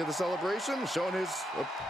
to the celebration, showing his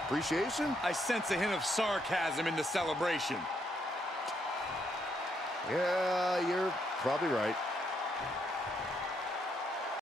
appreciation? I sense a hint of sarcasm in the celebration. Yeah, you're probably right.